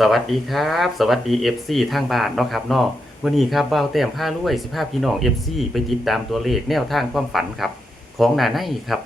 สวัสดีครับ สวัสดี FC ทางบ้านเนาะครับเนาะวันนี้ครับบ่าวแต้มผ้ารวย15พี่น้อง FC ไปติดตามตัวเลขแนวทางความฝันครับ ของนาไนครับ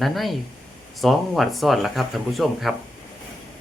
นาไนสองงวดซ้อนล้วครับท่านผู้ชมครับ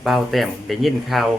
บ่าวแต้มได้ยินข่าว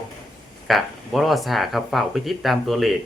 กะบรอซาครับเฝ้าไปติดตามตัวเลข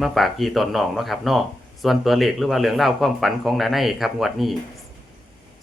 มาฝากพี่ตอนน้องเนาะครับเนาะส่วนตัวเลขหรือว่าเรื่องเล่าความฝันของนาไนครับงวดนี้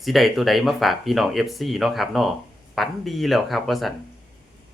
สิได้ตัวใดมาฝากพี่น้อง FC เนาะครับเนาะฝันดีแล้วครับว่าสั่น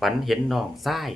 ฝันเห็นน้องทราย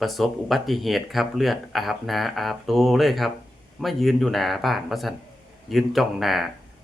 ประสบอุบัติเหตุครับเลือดอาบนาอาบโตเลยครับมายืนอยู่หน้าบ้านว่าสันยืนจ้องหน้า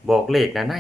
บอกเลขหนาใน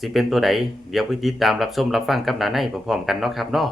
สิเป็นตัวใดเดี๋ยวไปติดตามรับชมรับฟังกับหนาในพร้อมๆกันเนาะครับเนาะ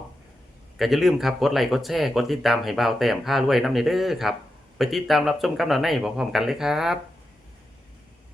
ก็อย่าลืมครับกดไลค์กดแชร์กดติดตามให้บ่าวแต้มผ้ารวยน้ำเนเด้อครับไปติดตามรับชมกับหนาในพร้อมๆกันเลยครับ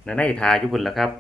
หนาในทายู่บุญแล้วครับ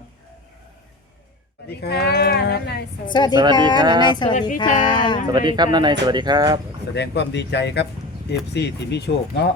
สวัสดีครัค่ะบด้านในสสวัสดีสวัสดีครัค่ะบ นายสวัสดีค่ะ สวัสดีครับหนาในสวัสดีครับแสดงความดีใจครับเอฟซีที่มีโชคเนาะ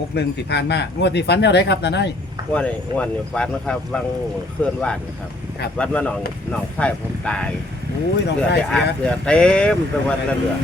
หกหนึ่งที่ผ่านมางวดที่ฟันแนวไหนครับนานายงวันนี้งวันนี้ฟันนะครับบางเคลื่อนวาดนะครับครับ วัดว่าหนองหนองไผ่ผมตายอุ้ยน้องเลือดชายจะเสีอายบเลือดเต็มไปวันละเลือด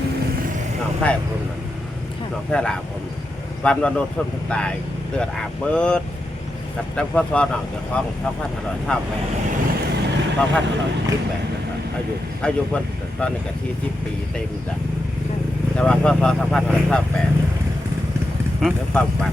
หนองไผ่ผมน่ะหนองแค่ลาผมฟันว่าโดนชนผมตายเลือดอาบเบิดกับตั้งพ่อซอหนองจะคล้องเท่าพันอร่อยเท่าแป ดเท่าพันอร่อยคิดแปดนะครับอายุอายุคนตอนนี้ก็ที่สิบปีเต็มจ้ะแต่ว่าพ่อซอเท่าพันอร่อยเท่าแปดหึแล้วความฝัน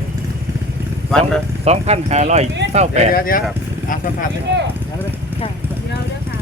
ฝันเลยสองพันห้าร้อยเท่าแปเดี๋ยวดเดี๋ยวเดี๋ยวครับอาสัมผัสเลยเอาเลยค่ะเดียวด้วยค่ะ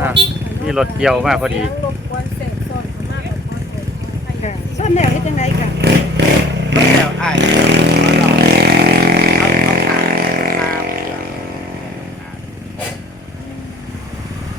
อะนี่รถเกี่ยวมาพอดีเสียงรบกวนเสกส่วนมากกว่าพอเสกให้ค่ะส่วนแนวที่จังไดค่ะต้องแถวอ้ายเอาเอาขาขา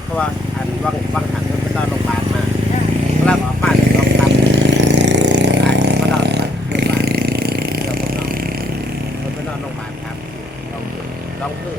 เพราะ ว่าอันบางบางหันมันไปนอนโรงพยาบาลมาแล้วออกมาเนี่ยต้องทำอ้ก็นอนโรงพยาบาลเพื่อนบ้านเจ้าของนองมันไปนอนโรงพยาบาลครับต้องคือต้องคือ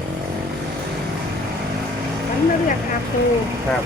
มันมาเรียกอาตูครับ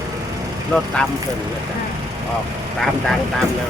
รถตามเพิ่นเนี่ยจ้ะออกตามดังตามเนี่ย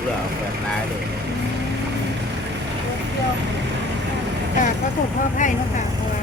เรือออกแบบตายเลยค่ะก็ถูกพ่อไพ่เนาะค่ะเพราะว่า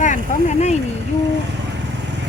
บ้านของนายนี่อยู่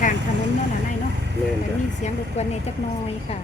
ข้างถนนเนาะนายเนาะเล่นแต่จ้ะมีเสียงรบกวนในจักหน้อยค่ะ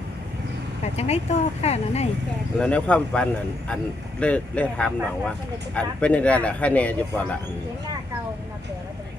ค่ะจังไดต่อค่ะนายแล้วในความฝันอันอันเล่เล่ถามน้องว่า อันเป็นยังไงล่ะคะแนนอยู่ปอละอัน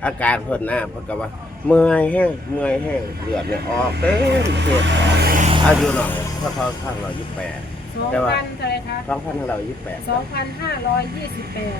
อาการเพิ่นหน้าเพิ่นก็ว่า เมื่อยแห้งเมื่อยแห้งเลือดเนี่ยออกเต็มเสียดออกอายุน้องพอเขาข้างเรายี่แปด สองแต่ว่า พันเท่าไหรคะสองพันเรายี่แปดสองพันห้าร้อยยี่สิบแปด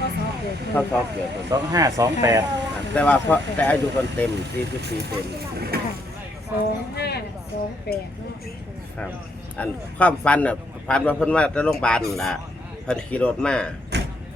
ก็สองเกิดเขาสอบเกิดสองห้าสองแปดแต่ว่าเพราะแต่อายุคนเต็มสี่สิบปีเต็มค่ะสองห้าสองแปดเนาะครับ อันความฝันน่ะฝันว่าเพิ่นว่าจะโรงพยาบาลนั่นล่ะเพิ่นขี่รถมา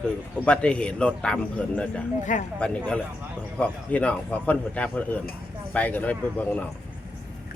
คืออุบัติเหตุรถตามเพิ่นนะจ๊ะ ค่ะปันนี้ก็เลยพอพี่น้องพอคนหัวใจเพื่นเอื่นไปกันเลยไปเบิ่งน้อง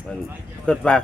มันเกิดว่า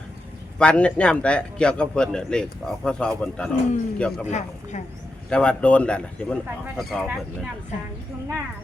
ปันย่ำแต่เกี่ยวกับเพิ่นเนี่ยเลขออกข้อสอบบนตลอดอืมเกี่ยวกับน้ค่ะองค่ะแต่ว่าโดนแล้วล่ะที่มันออกข้อสอบเพิ่นเลย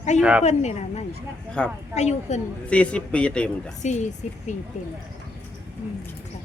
อายุเพิ่นนี่นะนายครับอายุเพิ่นสี่สิบปีเต็มจ้ะ40ปีเต็มอืมค่ะ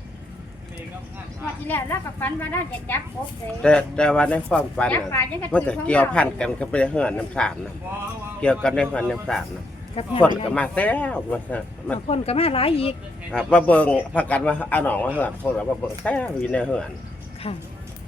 งวดที่แล้วเราก็ฝันว่าเราจะจับกบเลยแต่แต่ว่าในความฝันน่ะมันก็เกี่ยวพันกันกับไปเฮือนน้ำสามนะเกี่ยวกันในเฮือนน้ำสามนะกับ คนก็มาแล้วมันน่ะมันคนก็มาหลายอีกครับมาเบิ่งพากันมาเอาหนองมาเฮือนคนก็มาเบิ่งแท้อยู่ในเฮือนค่ะ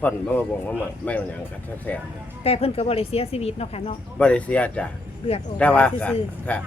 คนมาเบิ่งว่ามันไม่เอาหยังกันแท้ๆแต่เพิ่นก็บ่ได้เสียชีวิตเนาะค่ะเนาะบริเซียจ้ะ เลือดออกแต่ว่าซื่อ ค่ะ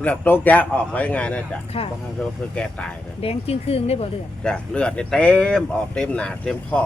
เลือดโตกแยกออกไว้ไงนะจ๊ะค่ะ เพราะเขาคือแกตายนะๆแดงจึงครึ่งได้บ่เลือดจ้ะเลือดนี่เต็มออกเต็มหนาเต็มข้อ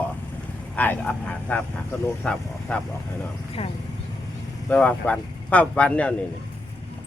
อ้ายก็เอาผ่าทราบผ่าขนูทราบออกทราบออกให้น้องค่ะแปลว่าฟันภาพฟันเนี่ยนี่นี่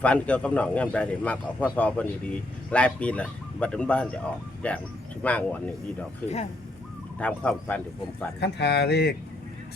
ฟันเกี่ยวกับหนองเงี้ยได้เลยมากกว่าพ่อซอเพิ่นอยู่ดีหลายปีเลยบัดนั้นบ้านจะออกแจ้งชิมางวนนี่ดีดอกคือค่ะตามความฝันที่ผมฝันขั้นทาเลข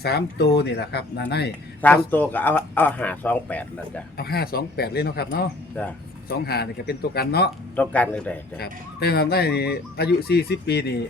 สามตัวนี่แหละครับนานายสามตัวก็เอาเอาหาสองแปดแล้วจ้ะเอาห้าสองแปดเลยเนาะครับเนาะจ้ะสองหานี่ก็เป็นตัวกันเนาะต้องการเลยจ้ะครับ แต่นานายนี่อายุสี่สิบปีนี่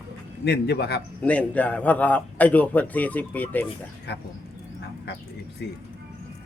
เน้นอยู่ป่ะครับ เน้นจ้ะเพราะเราอายุเพิ่นสี่สิบปีเต็มจ้ะครับผมเอาครับเอฟซี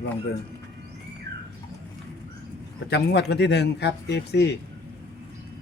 ลองเบิ่ง ประจำงวดวันที่หนึ่งครับเอฟซี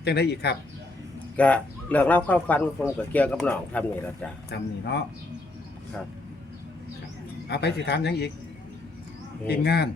จังได้อีกครับก็เรื่องเล่าความฝันผมก็เกี่ยวกับน้องทำนี่แล้วจ้ะจำนี่เนาะครับเอาไปสิถามหยังอีกทีมงาน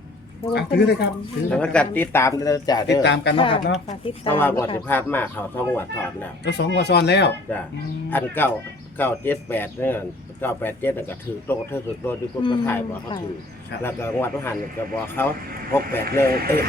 ผอะถือเลยครับถือเลแล้วยก็คกัรันบติดตามเด้อจ้าติเด้ดอตามกันเนาะครับเนาะค่ะติดเพตามราะว่างวดนะที่คะผ่านมาเขาท้องงวดถอนแล้วแล้วสองงวดซ้อนแล้วจ้าอืมอันเก้า เก้าเจ็ดแปดเนี่ยเก้าแปดเจ็ดน่ะก็ถือโตถือถือโดนที่คุณก็ถ่ายบอกเขาถือครับแล้วก็งวดหันก็บอกเขาหกแปดหนึ่งเอ้ย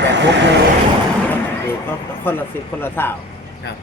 แปดหกหนึ่งนี่ก็คนละสิบคนละเท่าครับ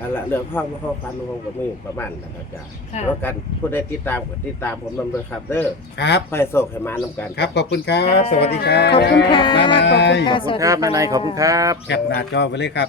อันละเรื่องห้องห้องฟันห้องก็มีประมาณนะครับจ้าค่ะแล้วกันผู้ได้ติดตามก็ติดตามผมนำเลยครับเด้อครับค่อยโศกให้มานำกันครับขอบคุณครับ สวัสดีครับขอบคุณค่ะนานายขอบคุณค่ะขอบคุณครับนานายขอบคุณครับแคปหน้าจอไปเลยครับ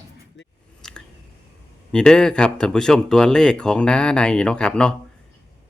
นี่เด้อครับท่านผู้ชมตัวเลขของน้าในเนาะครับเนาะ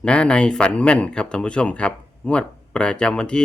น้าในฝันแม่นครับท่านผู้ชมครับ งวดประจำวันที่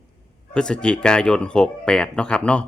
1 พฤศจิกายน 68เนาะครับเนาะ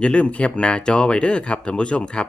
อย่าลืมแคปหน้าจอไว้เด้อครับท่านผู้ชมครับ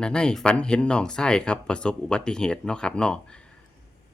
น้าในฝันเห็นน้องไส้ครับประสบอุบัติเหตุเนาะครับเนาะ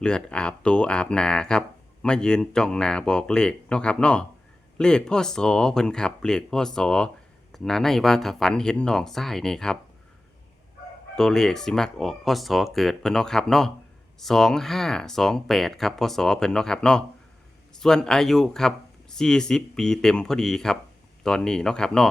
เลือดอาบตัวอาบหนาครับมายืนจ้องหน้าบอกเลขเนาะครับเนาะเลขพ่อสอเพิ่นครับเลขพ่อสอน้าในว่าถ้าฝันเห็นน้องไส้นี่ครับ ตัวเลขสิมักออกพศเกิดเพิ่นเนาะครับเนาะ2528ครับพศเพิ่นเนาะครับเนาะส่วนอายุครับ40ปีเต็มพอดีครับ ตอนนี้เนาะครับเนาะ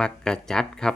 มักกระจัดครับ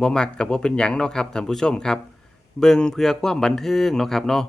บ่มักก็บ่เป็นหยังเนาะครับท่านผู้ชมครับ เบิ่งเพื่อความบันเทิงเนาะครับเนาะ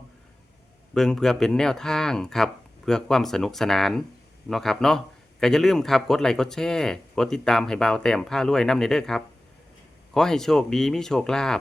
เบิ่งเพื่อเป็นแนวทางครับเพื่อความสนุกสนานเนาะครับเนาะก็อย่าลืมครับกดไลค์กดแชร์กดติดตามให้บ่าวแต้มผ้ารวยนำเด้อครับ ขอให้โชคดีมีโชคลาภ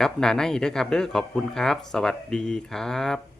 กับหนาในเด้อครับเด้อขอบคุณครับ สวัสดีครับ